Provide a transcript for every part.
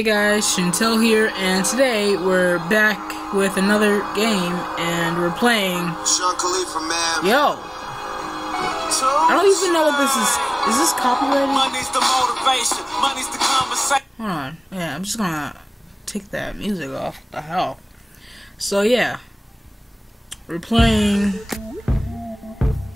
Hey guys, Shantel here, and today we're back with another game, and we're playing. Sean Khalifa, man. Yo, I don't even know what this is. Is this copyrighted? Money's the motivation. Money's the conversation. Hold on. Yeah, I'm just gonna take that music off. What the hell? So yeah, we're playing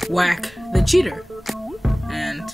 Whack the Cheater, and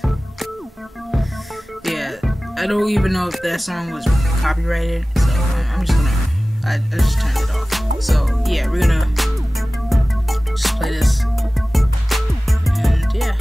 I don't even know if that song was copyrighted. So I'm just gonna, I, I just turned it off. So yeah, we're gonna just play this, and yeah.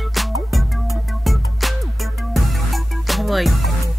I have like,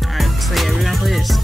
alright, so yeah, we're gonna play this.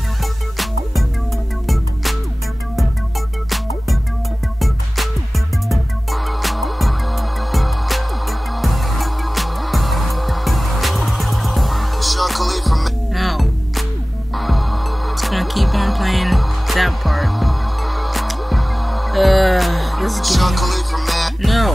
Uh, this game. No.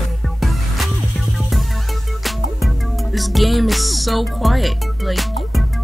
This game is so quiet. Like,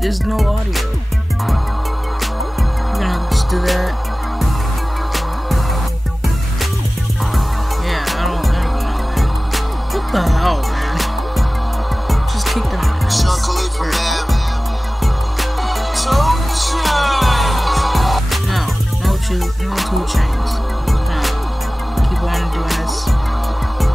there's no audio. I'm gonna just do that.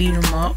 Beat him up.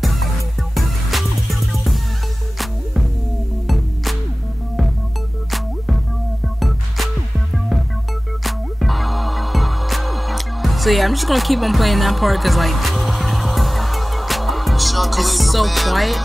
So yeah, I'm just gonna keep on playing that part because like it's so quiet.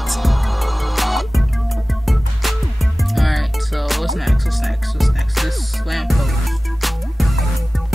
Alright, so what's next? What's next? What's next? This lamp post.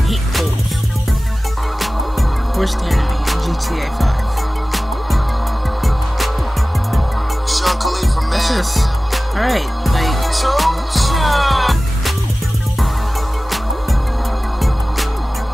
Heat post. Worst enemy GTA 5. Sean Khalifa, man. That's just alright, like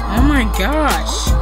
oh my gosh.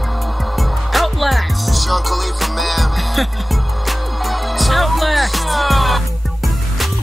Outlast! Sean Khalifa, man. Outlast!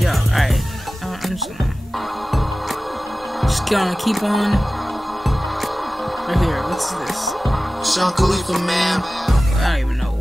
Yo, alright. Uh, I'm just gonna just gonna keep on right here. What's this? Sean Khalifa, man. I don't even know.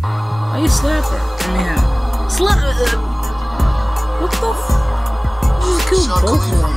Why you slap her? I mean, slap. Uh, what the? F- you just killed both of them.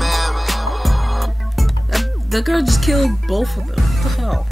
That, that girl just killed both of them. What the hell?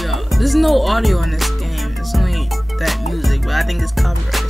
Yeah, there's no audio in this game. It's only that music, but I think it's copyrighted,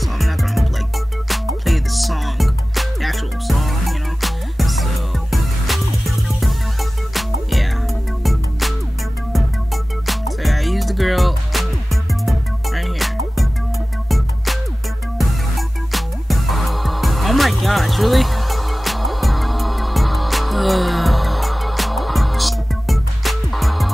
girl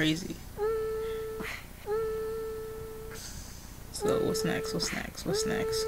Crazy. So what's next? What's next? What's next?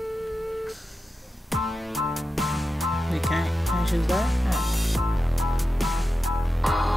We can't. Can I choose that? Oh.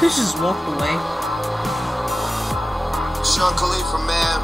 just walked away. Sean Khalifa, man.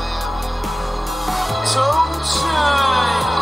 The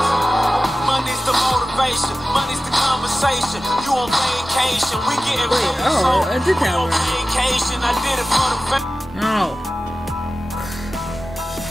motivation. Money's the conversation. You on vacation. We getting Wait, oh, I did that you on already. vacation. I did it for the fa- No.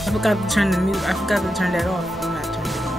I forgot to turn the music. I forgot to turn that off. I'm not turning it on.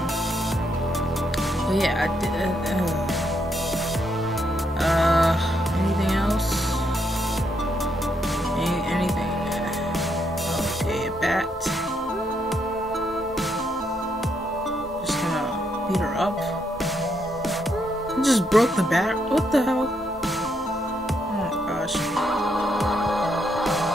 But yeah, I did. Uh, uh, anything else? Any, anything? Okay, bat. Just gonna beat her up. I just broke the bat. What the hell? Oh my gosh.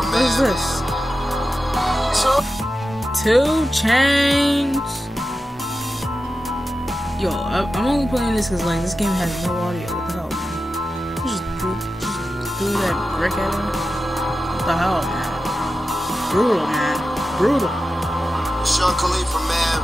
What is this? Two. Two Chains. Yo, I'm only playing this because like this game has no audio. What the hell, man? You Just do, just do that brick at him. What the hell, man? Brutal, man. Brutal. Sean Khalifa, man.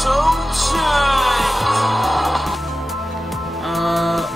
Two chains. Uh.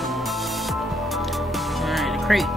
Alright, the crate.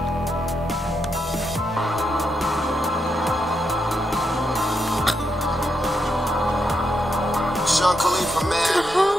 Sean Khalifa, man.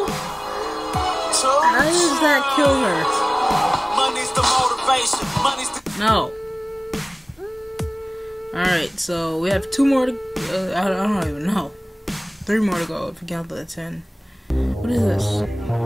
How does that kill her? Money's the motivation. Money's the No. Alright, so we have two more to. Uh, I, I don't even know. Three more to go if you count the ten. What is this?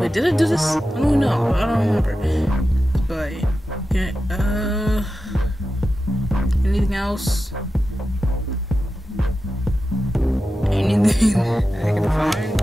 Wait, did I do this? I don't know. I don't remember. But yeah, uh, anything else? Anything I can find?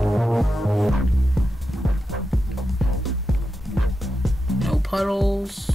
No puddles.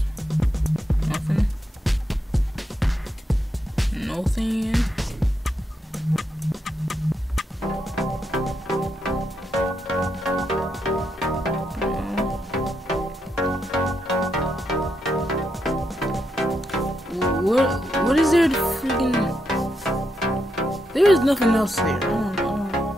Nothing else there. I oh, don't, I don't...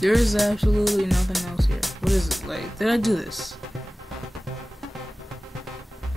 There is absolutely nothing else here. What is it like? Did I do this?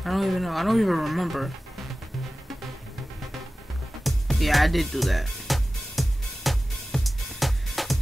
I don't even know. I don't even remember. Yeah, I did do that.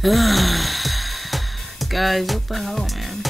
Guys, what the hell, man?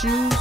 Shoes?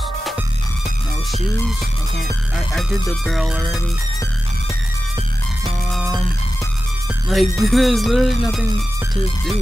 No shoes? I can't, I, I did the girl already. Um, like, there's literally nothing to do.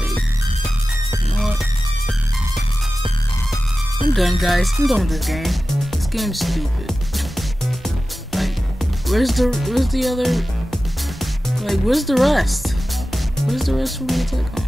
Like, you know what? I'm done, guys. I'm done with this game. This game's stupid. Like, where's the where's the other? Like, where's the rest? Where's the rest for me to click on?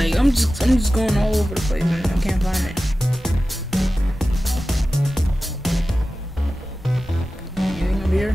Like, I'm just I'm just going all over the place, man. I can't find it. Anything up here?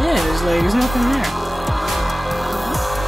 Yeah, there's like there's nothing there.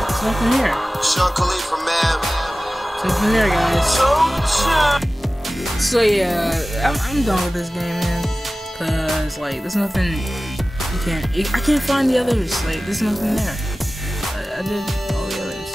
There's nothing here. Sean Khalifa, man. Nothing there, guys. So yeah, I'm, I'm done with this game, man. Cause like, there's nothing you can't. I can't find the others. Like, there's nothing there. I, I did all the others.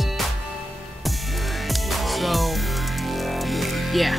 So yeah,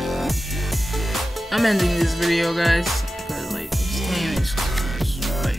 I'm ending this video, guys. Cause like, this game is, is like,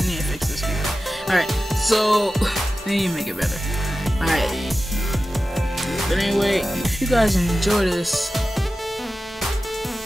I need to fix this game. All right, so I need to make it better. All right. But anyway, if you guys enjoy this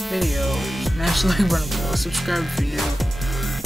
video, smash the like button below, subscribe if you're new.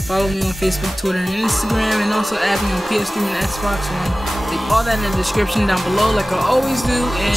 Follow me on Facebook, Twitter, and Instagram, and also add me on PS3 and Xbox One. Leave all that in the description down below, like I always do. And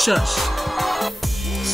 shush.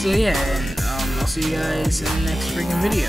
So yeah, and um, I'll see you guys in the next freaking video.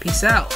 Peace out.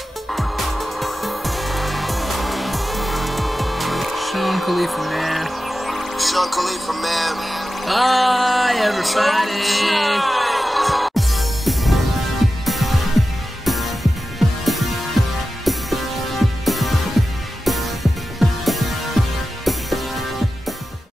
Sean Khalifa, man. Sean Khalifa, man. Bye, everybody.